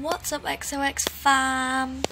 What's up XOX fam?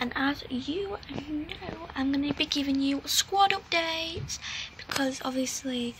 And as you know, I'm going to be giving you squad updates because obviously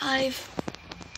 I've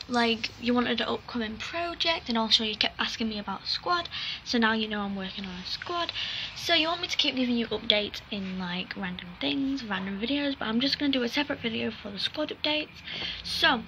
like you wanted an upcoming project and also you kept asking me about squad so now you know I'm working on a squad. So you want me to keep giving you updates in like random things random videos but I'm just going to do a separate video for the squad updates. So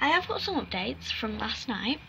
I have got some updates from last night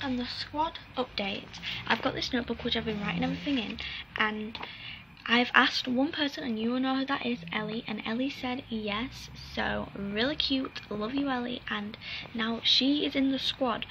and the squad update I've got this notebook which I've been writing everything in and I've asked one person and you will know who that is, Ellie, and Ellie said yes, so really cute, love you Ellie, and now she is in the squad.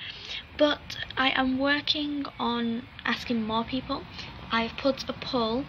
But I am working on asking more people. I've put a poll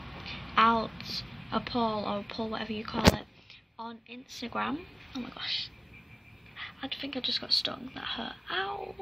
out, a poll or a poll, whatever you call it, on Instagram. Oh my gosh, I think I just got stung, that hurt, ow.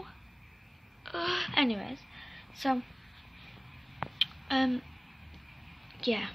Anyways, so, um, yeah.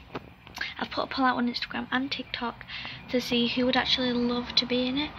I've put a poll out on Instagram and TikTok to see who would actually love to be in it.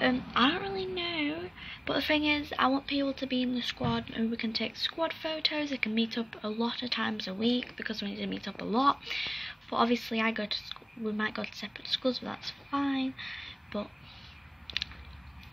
Um, I don't really know, but the thing is, I want people to be in the squad and we can take squad photos. We can meet up a lot of times a week because we need to meet up a lot. But obviously, I go to school, we might go to separate schools, but that's fine. But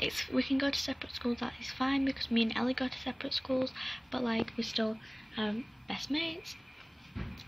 it's we can go to separate schools. That is fine because me and Ellie go to separate schools, but like we're still um, best mates.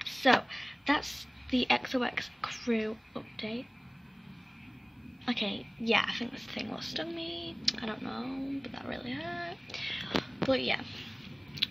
So that's the XOX crew update. Okay, yeah, I think this thing will stung me. I don't know, but that really hurt. But yeah,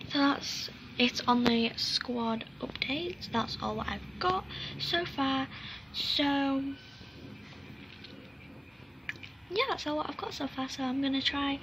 so that's it on the squad updates. That's all that I've got so far. So yeah, that's all I've got so far. So I'm gonna try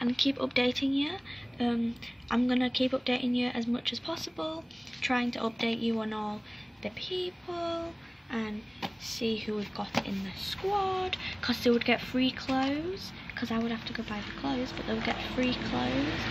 and keep updating you. Um, I'm gonna keep updating you as much as possible, trying to update you on all the people and see who we've got in the squad. Cause they would get free clothes. Cause I would have to go buy the clothes, but they would get free clothes.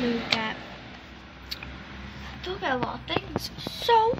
They would get. They'll get a lot of things. So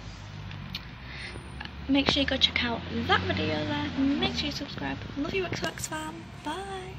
make sure you go check out that video there. Make sure you subscribe. Love you XOX fam. Bye.